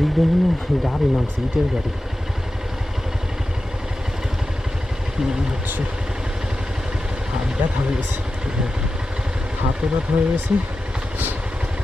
এই দেখুন গাড়ি নামছে ইটের গাড়ি হচ্ছে হাত ব্যথা হয়ে গেছে। হাতও ব্যথা হয়ে গেছে।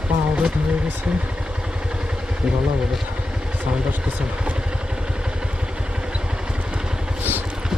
পাও ব্যথা হয়ে গেছে। গলা ব্যথা সাউন্ড আসতেছে না।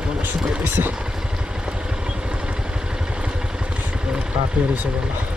গলা শুকিয়ে গেছে। কাটিয়ে রয়েছে গলা।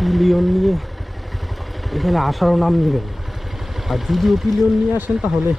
পিলিয়ন নিয়ে এখানে আসারও নাম নেবেন। আর যদি পিলিয়ন নিয়ে আসেন, তাহলে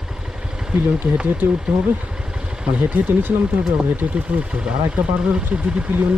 পিলিয়নকে হেঁটে হেঁটে উঠতে হবে। মানে হেঁটে হেঁটে নিচে নামতে হবে, আবার হেঁটে হেঁটে উপরে উঠতে হবে। আর একটা পারবে হচ্ছে, যদি পিলিয়ন নিয়ে